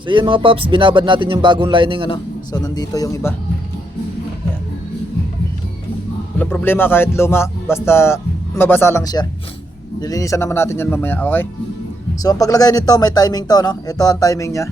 So yun mga paps, binabad natin yung bagong lining ano. So nandito yung iba. Ayan. Walang problema kahit luma, basta mabasa lang siya. Lilinisan naman natin yan mamaya, okay? So ang paglagay nito, may timing to, no? Ito ang timing niya.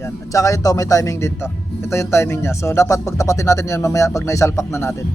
Yan. At saka ito, may timing din to. Ito yung timing niya. So dapat pagtapatin natin yan mamaya pag naisalpak na natin.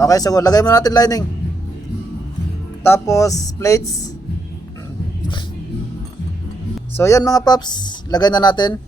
Okay, so lagay mo natin lining. Tapos plates. So yan mga paps, lagay na natin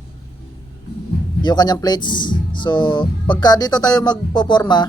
yung kanyang plates. So pagka dito tayo magpoporma,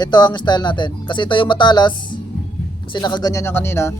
ito ang style natin. Kasi ito yung matalas, kasi nakaganyan yan kanina.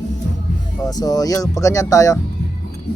Oh, so yun, pag ganyan tayo.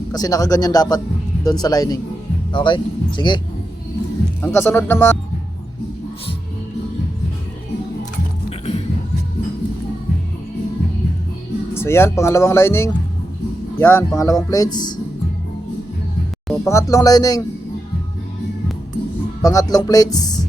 Kasi nakaganyan dapat doon sa lining. Okay? Sige. Ang kasunod naman So yan, pangalawang lining. Yan, pangalawang plates. So, pangatlong lining. Pangatlong plates.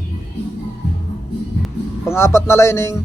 Pangapat na lining.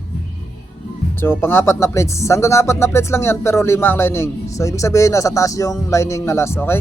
So, pangapat na plates. Hanggang apat na plates lang yan, pero lima ang lining. So, ibig sabihin, nasa taas yung lining na last, okay?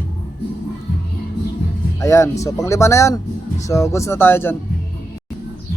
Ayan, so panglima na yan. So, goods na tayo dyan.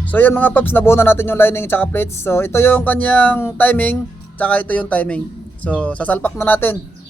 So, yan mga paps, nabuo na natin yung lining tsaka plates. So, ito yung kanyang timing, tsaka ito yung timing. So, sasalpak na natin.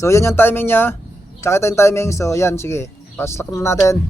So, yan yung timing niya. Tsaka ito yung timing. So, yan, sige. Paslak na natin.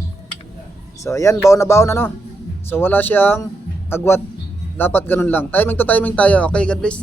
So, yan, baon na baon na, no? So, wala siyang agwat. Dapat ganun lang. Timing to timing tayo. Okay, God bless.